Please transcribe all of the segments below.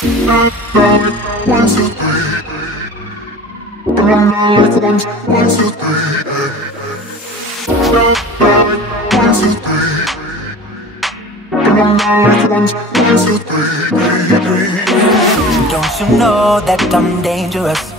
Don't you know that I'm dangerous?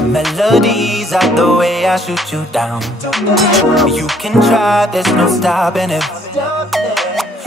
Melodies are the way I shoot you down. You can try, there's no stopping it.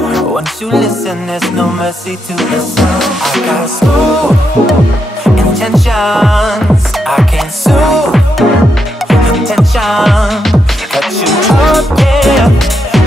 Once you listen, there's no mercy to the sound. I got smooth intentions. I can soothe tension. Cut you up, yeah,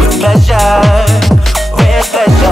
with pleasure, with pleasure.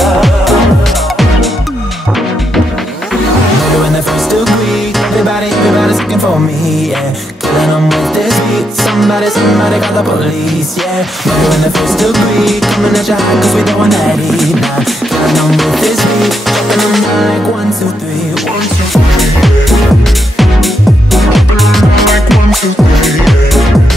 Everybody, everybody's looking for me, yeah. Killing them with this beat. Somebody, somebody call the police, yeah. Murder in the first degree. Coming at your high, cause we don't want that heat, nah. Killing them with this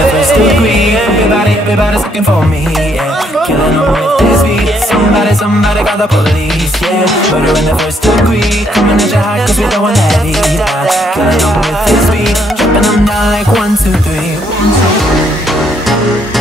the first degree. Everybody, everybody's looking for me. Yeah. Killing them with this beat. Somebody, somebody call the police. Yeah. Murder in the first degree. Coming at your heart 'cause we don't want that heat. Yeah. Killing them with this beat. Dropping them down like one, two, three. One, two, three.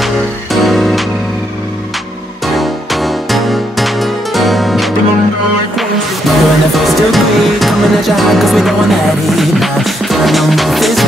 Murder in the first degree Coming at your heart cause we don't want that heat nah. Killing them with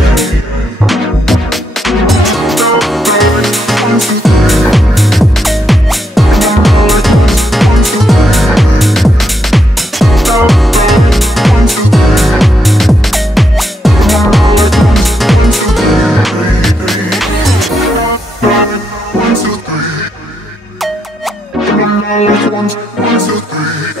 Which one's, one, two, three,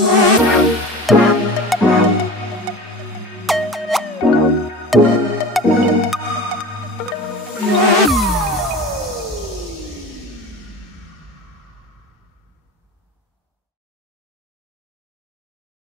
and...